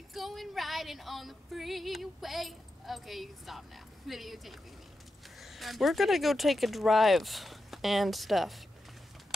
We're going riding on the freeway. Okay, you can stop now. Videotaping me. We're gonna go take a drive and stuff.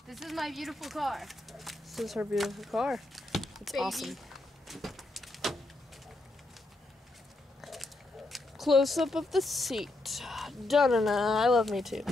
This is my beautiful car. This is her beautiful car. It's Baby. awesome. Close up of the seat. Da da da. I love me too.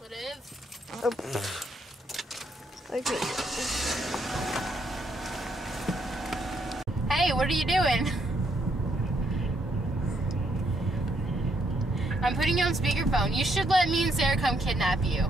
What is? Oh. Okay. Hey, what are you doing? I'm putting you on speakerphone. You should let me and Sarah come kidnap you.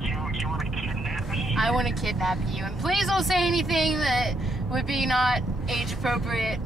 You you want to kidnap me? I want to kidnap you. And please don't say anything that would be not age appropriate.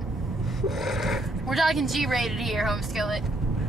We're talking G rated here, Home Skillet.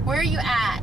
Where are you at?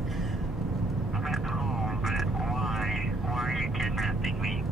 I'm at home, but why? Why are you kidnapping me?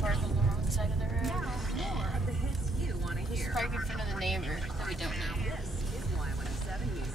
Park on the wrong side of the road. More of the hits you want to hear. Park in front of the neighbor that we don't know. This is Y107 Music.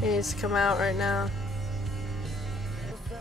He needs to come out right now.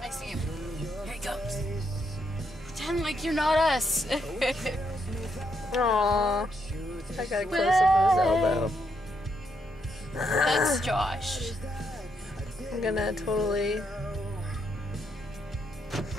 I see him. Here he comes. Pretend like you're not us. Aww. I got a close up of his elbow. That's Josh. I'm gonna totally.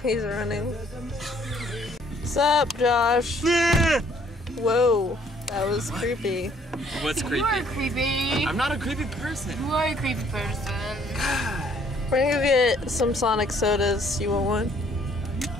He's running. What's up, Josh? Whoa, that was creepy. What's creepy? You creepy? are creepy. I'm not a creepy person. You are a creepy person. We're gonna go get some Sonic sodas. You want one?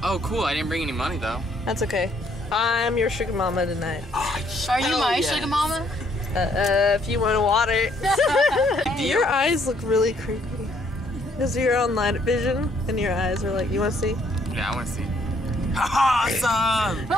Oh, cool. I didn't bring any money though. That's okay. I'm your sugar mama tonight. Are you my yes. sugar mama? Uh, uh, if you want water. your eyes look really creepy. Because you're on light vision and your eyes are like, you want to see? Yeah, I want to see. Awesome!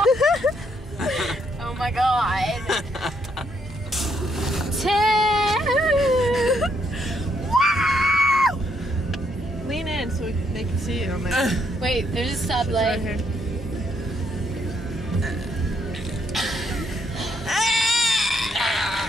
Oh my god. Ten. Lean in so we, they can see you. Oh Wait, there's a stoplight.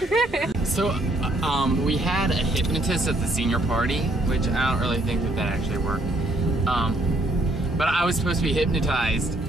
so, uh, um, we had a hypnotist at the senior party, which I don't really think that that actually worked. Um, but I was supposed to be hypnotized,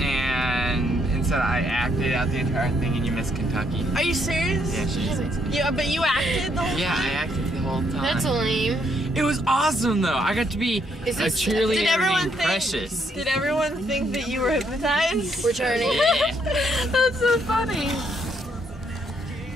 and instead I acted out the entire thing, and you missed Kentucky. Are you serious? Yeah, she she's. Yeah, but you acted the whole Yeah, I acted the whole time. That's lame. It was awesome though. I got to be Is a this- cheerleader Did everyone think? Precious. Did everyone think that you were hypnotized? Returning. Yeah. That's so funny.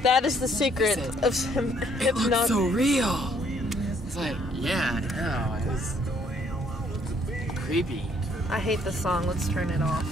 That is the secret Listen, of him It looked hypnotic. so real. It's like, yeah, I know. It was creepy. I hate the song. Let's turn it off.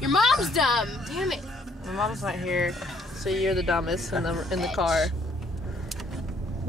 Your mom's dumb. Damn it. My mom's not here, so you're the dumbest in the in the car.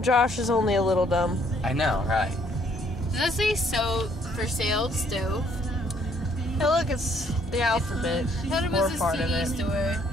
Josh is only a little dumb. I know, right? Does that say so for sale stove? Hey, look, it's the alphabet. I thought it was a part of CD it. store.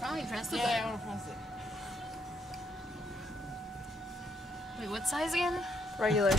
Probably press the button. want to press it. Wait, what size again? Regular.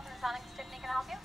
Hello from Sonic Tiffany, can I help you?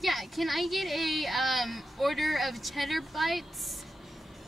Yeah, can I get a um, order of cheddar bites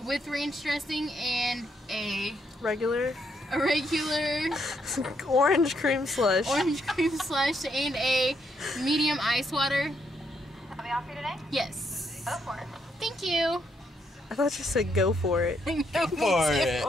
with ranch dressing and a Regular. a regular Orange cream slush. orange cream slush and a medium ice water? Have we offer you today? Yes. Go for it. Thank you. I thought you said go for it. Go For it.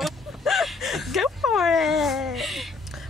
Go for it.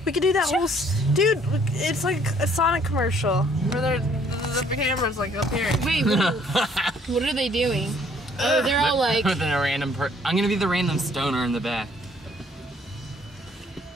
We could do that whole, s- dude. It's like a Sonic commercial where they're, the, the camera's like up here. Wait, what, what are they doing? Oh, they're all like, With a random per- I'm gonna be the random stoner in the back.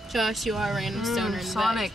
Josh, you are a random mm, stoner. in the back. Sonic.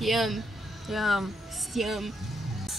Yum. Yum. Yum.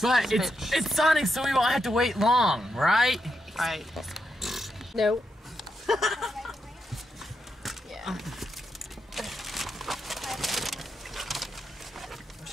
But it's it's Sonic, so we won't have to wait long, right? Right. No. Yeah.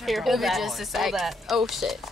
Here, Hold hold that. just a Hold sec. that. Oh shit.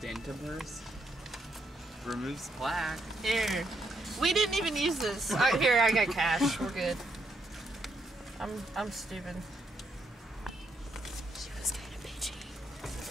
Dentaverse removes plaque. Here. We didn't even use this. I, here, I got cash. We're good. I'm I'm stupid. She was kind of bitchy.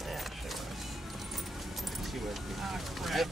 Yeah, sure. She would. Ah, I-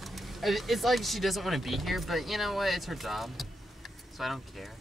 I- It's like she doesn't want to be here, but you know what? It's her job, so I don't care.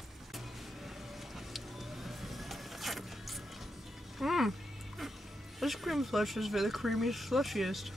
Mmm. This cream slush is for the creamiest, slushiest.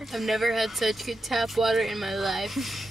I've never had such good tap water in my life.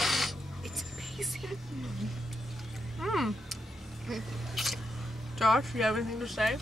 It's amazing. Mmm. Josh, you have anything to say?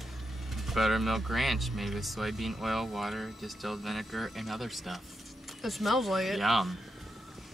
Buttermilk ranch made with soybean oil, water, distilled vinegar, and other stuff. It smells like it. Yum.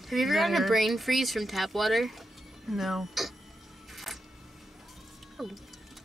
Have you ever gotten a brain freeze from tap water? No. Oh.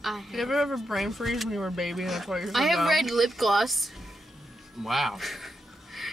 I Did you ever have a brain freeze when you were a baby? and That's why you're so I have dumb? red lip gloss. Wow.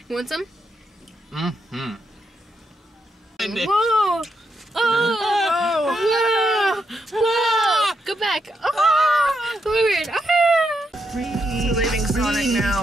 You want some? Mm-hmm. Whoa! Oh! Whoa! Whoa! Go back! Oh! So weird! Ah! We're leaving Sonic now.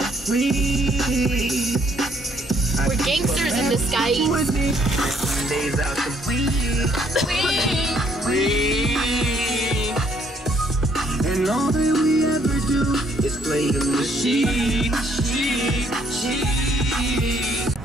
We're gangsters in disguise. Days out the And all that we ever do is play the machine.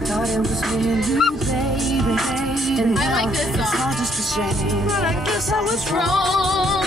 Thought it was me and you, baby. And I like this it's song. all just a shame. But I guess I was Wrong!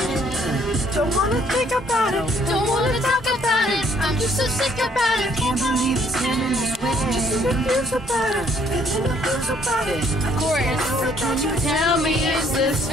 Don't wanna think about it. Don't wanna talk about it. I'm just so sick about it. Can't believe it's ending this way. Confused about it. And confused about it. Chorus. Tell me, is this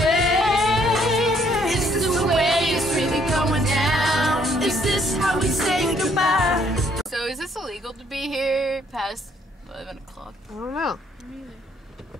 illegal to be here past 11 o'clock? I don't know.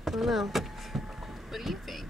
I don't know. What do you think?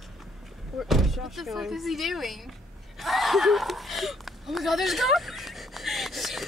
Where, where's What Josh the fuck is he doing? oh my god, there's a car!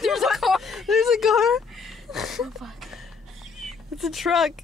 There's a car! There's a car. Oh fuck. It's a truck.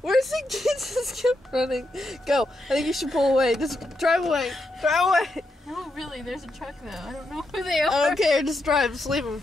Where's he? He just kept running. Go. I think you should pull away. Just drive away. Drive away. No, really, there's a truck though. I don't know who they are. I don't care. Just drive. Just leave him.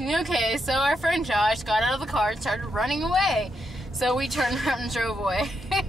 Okay. So our friend Josh got out of the car and started running away. So we turned around and drove away.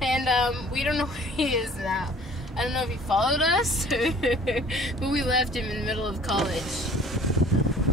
and um, we don't know where he is now. I don't know if he followed us, but we left him in the middle of college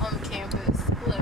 on campus. Hello.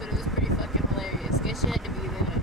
But it was pretty fucking hilarious. Guess you had to be there.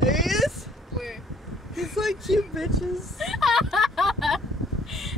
There he is. Where? He's like cute bitches.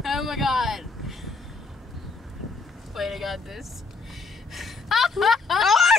oh my god. This. oh my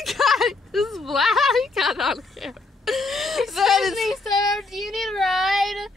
god! This is black. He got on camera. That Excuse me, sir. Do you need a ride?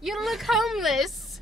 You look homeless.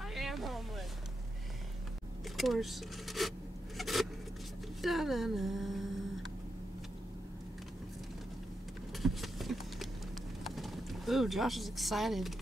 I am homeless. Of course. Da-na-na. Ooh, Josh is excited.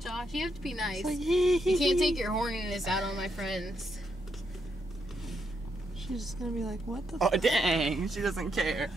Josh, you have to be nice. Like, You can't take your horniness out on my friends. She's just gonna be like, what the? Oh dang, she doesn't care.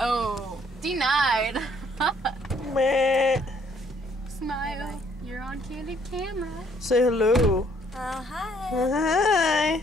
Oh, denied. Meh. Smile. You're on candid camera. Say hello. Uh, hi. Hi.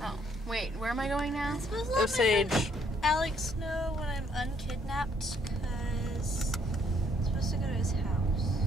Oh, wait, where am I going now? I suppose let my Osage. Alex know when I'm unkidnapped, because I'm supposed to go to his house.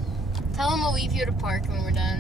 Tell him we'll leave you at a park when we're done.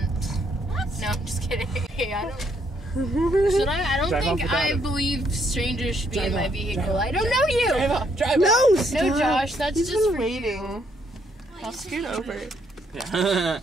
What? No, I'm just kidding. Hey, I don't. Should I? I don't Drive think I him. believe strangers should be in Drive my vehicle. drive I don't know you. Drive off, drive No, No, stop. Josh, that's He's just been for waiting. Wait, I'll scoot over. Yeah.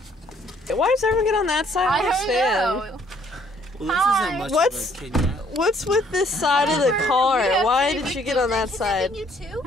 Why does everyone get on that side? I of the don't stand? know. Well, this Hi. isn't much What's- of a. What's with this side of the car? Why did you get on that side? You too?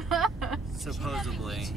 Supposedly.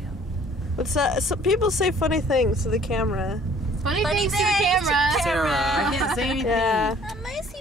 What's that? Some people say funny things to the camera. Funny, Funny things to the things to camera. Sarah. I can't say anything. Yeah.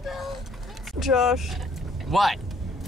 On. Josh, What?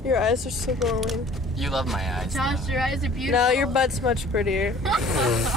your eyes are so glowing. You love my eyes. Josh, your eyes are beautiful. No, your butt's much prettier.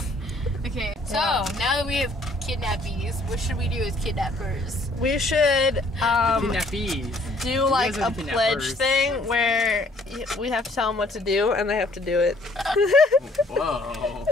Okay, so now that we have kidnappees, what should we do as kidnappers? We should um, do like a pledge thing where we have to tell them what to do and they have to do it. Whoa.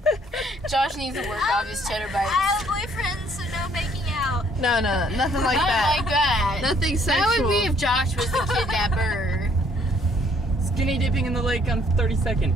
Josh needs to work off his cheddar bites. I have a boyfriend, so no making out. No, no, nothing like Not that. like that. Nothing That sexual. would be if Josh was the kidnapper. Skinny dipping in the lake on 32nd.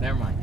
Never mind.